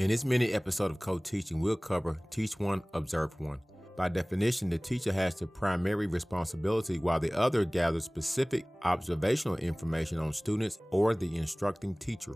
In this mini episode of co-teaching, we'll cover teach one, observe one. By definition, the teacher has the primary responsibility while the other gathers specific observational information on students or the instructing teacher.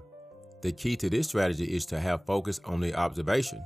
The key to this strategy is to have focus on the observation.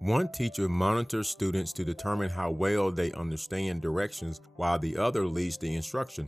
One teacher monitors students to determine how well they understand directions while the other leads the instruction.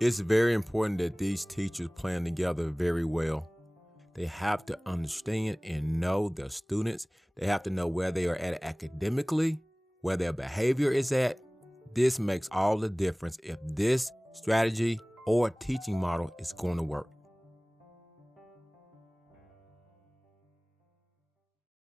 It's very important that these teachers plan together very well. They have to understand and know the students. They have to know where they are at academically, where their behavior is at. This makes all the difference if this strategy or teaching model is going to work.